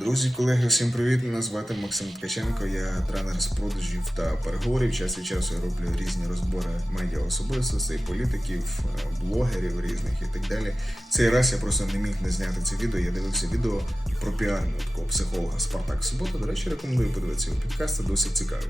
Друзі, колеги, всім привіт! Мене звати Максим Ткаченко. Я тренер з продажів та переговорів. Час від часу я роблю різні розбори медіа особистостей, політиків, е, блогерів різних і так далі. Цей раз я просто не міг не зняти це відео. Я дивився відео про піарного такого психолога Спартак Субота. До речі, рекомендую подивитися його підкасти, досить цікавий.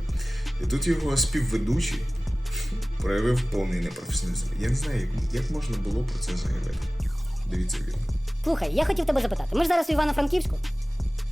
І тут його співведучий проявив повний непрофесіоналізм. Я не знаю, як можна було про це заявити. Дивіться відео. Слухай, я хотів тебе запитати. Ми ж зараз у Івано-Франківську.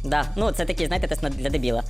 Да, ну це такий, знаєте, тест на- для дебіла.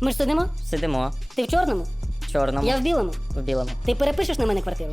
Ми ж сидимо. Сидимо Ти в чорному, в чорному, я в білому. в білому. Ти перепишеш на мене квартиру?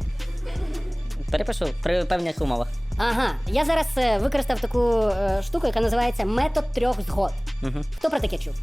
Перепишу при певних умовах. Ага, я зараз е, використав таку е, штуку, яка називається метод трьох згод. Угу. Хто про таке чув?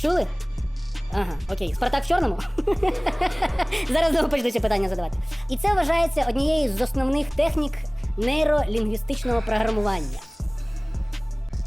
Чули? Ага, окей. Спартак в чорному? Зараз знову почну ці питання задавати. І це вважається однією з основних технік нейролінгвістичного програмування.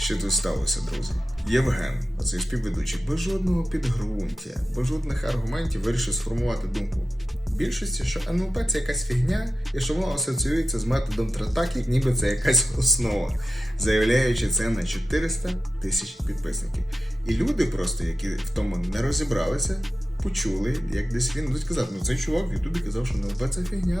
Що тут сталося, друзі? Євген, оцей співведучий, без жодного підґрунтя, без жодних аргументів вирішив сформувати думку більшості, що НЛП це якась фігня, і що воно асоціюється з методом тратак, ніби це якась основа, заявляючи це на 400 тисяч підписників. І люди, просто, які в тому не розібралися, почули, як десь він будуть казати, ну цей чувак в Ютубі казав, що НЛП це фігня,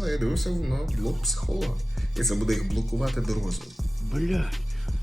але я дивився на блог психолога. І це буде їх блокувати до розвитку. Блядь,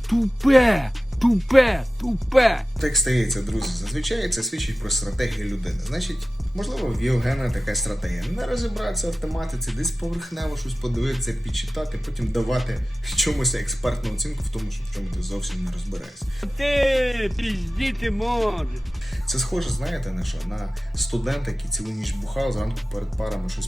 тупе, тупе, тупе. Так стається, друзі. Зазвичай це свідчить про стратегію людини. Значить, можливо, в Євгена така стратегія. Не розібратися в тематиці, десь поверхнево щось подивитися, підчитати, потім давати чомусь експертну оцінку в тому, що в чому ти зовсім не розбираєшся. Ти піздіти можеш. Це схоже, знаєте, на що? На студента, який цілу ніч бухав, зранку перед парами щось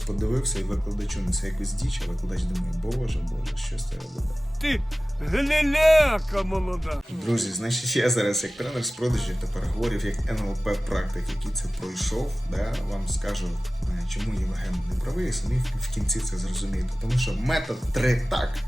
подивився і викладачу несе якусь діч, а викладач думає, боже, боже, що з тебе буде. Ти гниляка молода. Друзі, значить, я зараз як тренер з продажів та переговорів, як НЛП практик, який це пройшов, да, вам скажу, е, чому Євген не правий, і самі в- кінці це зрозумієте. Тому що метод три так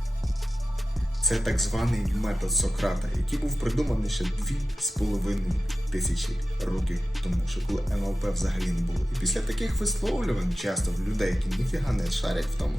це так званий метод Сократа, який був придуманий ще дві з половиною тисячі років тому, що коли НЛП взагалі не було. І після таких висловлювань, часто в людей, які ніфіга не шарять в тому,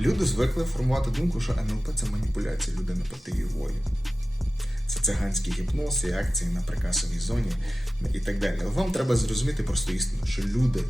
люди звикли формувати думку, що НЛП це маніпуляція людини проти її волі. Циганський гіпноз і акції на прикасовій зоні і так далі. Але вам треба зрозуміти просто істину, що люди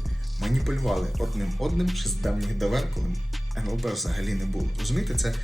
маніпулювали одним одним ще з давніх давен, коли НЛП взагалі не було. Розумієте, це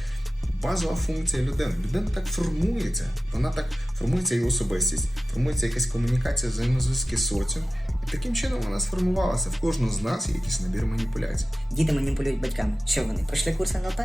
базова функція людини. Людина так формується, вона так формується її особистість, формується якась комунікація, взаємозв'язки з соціум. І таким чином вона сформувалася. В кожного з нас є якийсь набір маніпуляцій. Діти маніпулюють батьками. Що вони? Пройшли курс НЛП?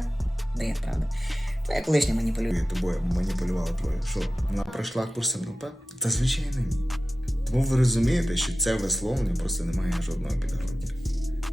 Бред, правда. Твоя колишня маніпулює. Тобою маніпулювала твоє. Що вона пройшла курс НЛП? Та звичайно ні. Тому ви розумієте, що це висловлення просто не має жодного підґрунтя.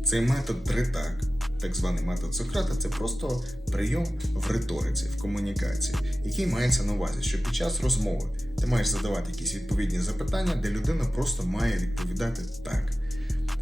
Цей метод три так, так званий метод Сократа, це просто прийом в риториці, в комунікації, який мається на увазі, що під час розмови ти маєш задавати якісь відповідні запитання, де людина просто має відповідати так.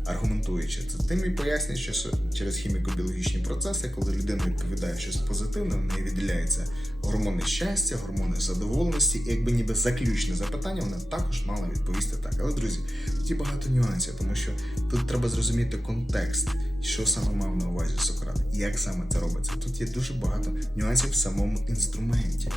Аргументуючи це тим і пояснює, що через хіміко-біологічні процеси, коли людина відповідає щось позитивне, в неї відділяються гормони щастя, гормони задоволеності, і якби ніби заключне запитання, вона також мала відповісти так. Але друзі, тут є багато нюансів, тому що тут треба зрозуміти контекст, що саме мав на увазі Сократ, і як саме це робиться. Тут є дуже багато нюансів в самому інструменті.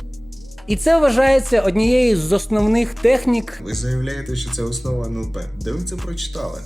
І це вважається однією з основних технік Ви заявляєте, що це основа НЛП. Де ви це прочитали?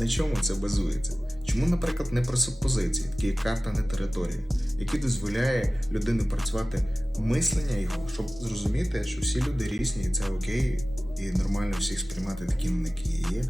На чому це базується? Чому, наприклад, не пресупозиції, такі як карта не територія, які дозволяє людині працювати мислення його, щоб зрозуміти, що всі люди різні, і це окей, і нормально всіх сприймати такими, які є,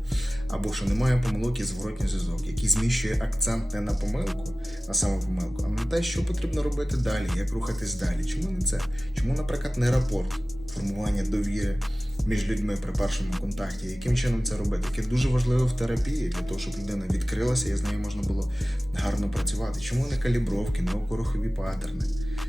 або що немає помилок і зворотній зв'язок, який зміщує акцент не на помилку, на саму помилку, а на те, що потрібно робити далі, як рухатись далі. Чому не це? Чому, наприклад, не рапорт, формування довіри між людьми при першому контакті, яким чином це робити, яке дуже важливо в терапії для того, щоб людина відкрилася і з нею можна було гарно працювати. Чому не калібровки, не окорохові паттерни,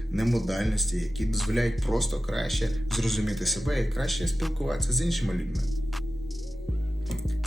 не модальності, які дозволяють просто краще зрозуміти себе і краще спілкуватися з іншими людьми.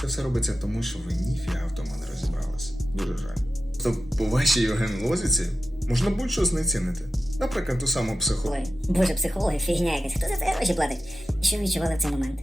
Це все робиться тому, що ви ніфіга в тому не розібралися. Дуже жаль. То по вашій лозіці можна будь-що знецінити. Наприклад, ту саму психологію. Ой, боже, психологи, фігня якась. Хто за це гроші платить? Що ви відчували в цей момент?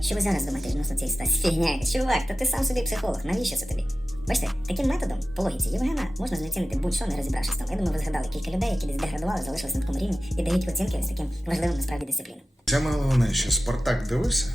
Що ви зараз думаєте відносно цієї ситуації? Фігня якась. Чувак, та ти сам собі психолог, навіщо це тобі? Бачите, таким методом, по логіці Євгена, можна знецінити будь-що, не розібравшись там. Я думаю, ви згадали кілька людей, які десь деградували, залишились на такому рівні і дають оцінки ось таким важливим насправді дисциплінам. Саме головне, що Спартак дивився,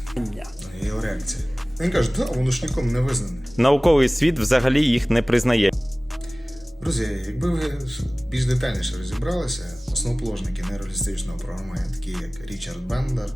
і його реакція. Він каже, да, воно ж нікому не визнане. Науковий світ взагалі їх не признає. Друзі, якби ви більш детальніше розібралися, основоположники нейролістичного програмування, такі як Річард Бендер,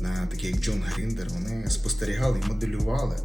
е, такі як Джон Гріндер, вони спостерігали і моделювали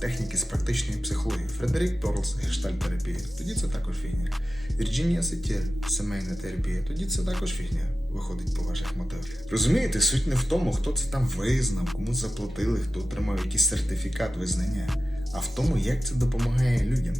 техніки з практичної психології. Фредерік Перлс, гештальт-терапія, тоді це також фігня. Вірджинія Сетір, сімейна терапія, тоді це також фігня. Виходить по ваших мотивах. Розумієте, суть не в тому, хто це там визнав, кому заплатили, хто отримав якийсь сертифікат визнання, а в тому, як це допомагає людям.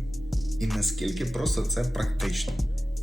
І наскільки просто це практично,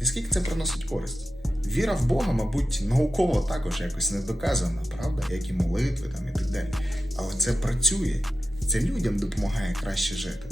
і скільки це приносить користь. Віра в Бога, мабуть, науково також якось не доказана, правда, як і молитви там і так далі. Але це працює, це людям допомагає краще жити.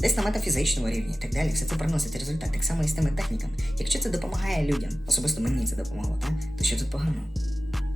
Десь на метафізичному рівні і так далі, все це приносить результат, так само і з тими техніками. Якщо це допомагає людям, особисто мені це допомогло, так? то що тут поганого?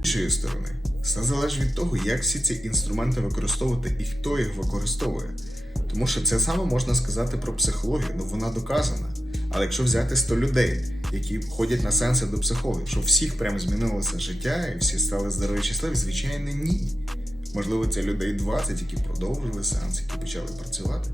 З іншої сторони, все залежить від того, як всі ці інструменти використовувати і хто їх використовує. Тому що це саме можна сказати про психологію, ну вона доказана. Але якщо взяти 100 людей, які ходять на сеанси до психологів, що всіх прям змінилося життя і всі стали здорові щасливі, звичайно, ні. Можливо, це людей 20, які продовжили сеанс, які почали працювати.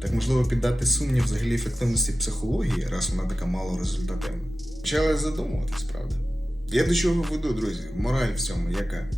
Так можливо піддати сумнів взагалі ефективності психології, раз вона така мало результативна. Почали задумуватись, правда? Я до чого веду, друзі? Мораль в цьому яка?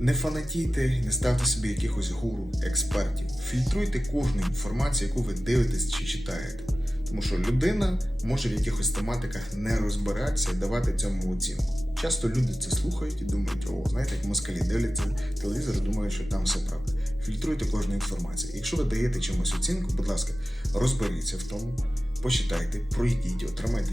Не фанатійте, не ставте собі якихось гуру, експертів. Фільтруйте кожну інформацію, яку ви дивитесь чи читаєте. Тому що людина може в якихось тематиках не розбиратися і давати цьому оцінку. Часто люди це слухають і думають, о, знаєте, як москалі дивляться телевізор, думають, що там все правда. Фільтруйте кожну інформацію. Якщо ви даєте чимось оцінку, будь ласка, розберіться в тому, почитайте, пройдіть, отримайте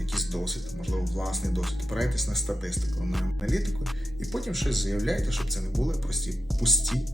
якийсь досвід, можливо, власний досвід, опирайтесь на статистику, на аналітику, і потім щось заявляйте, щоб це не були прості пусті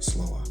слова.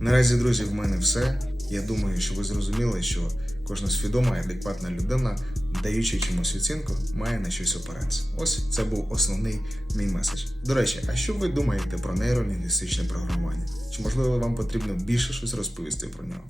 Наразі, друзі, в мене все. Я думаю, що ви зрозуміли, що кожна свідома і адекватна людина, даючи чомусь оцінку, має на щось опиратися. Ось це був основний мій меседж. До речі, а що ви думаєте про нейролінгвістичне програмування? Чи можливо вам потрібно більше щось розповісти про нього?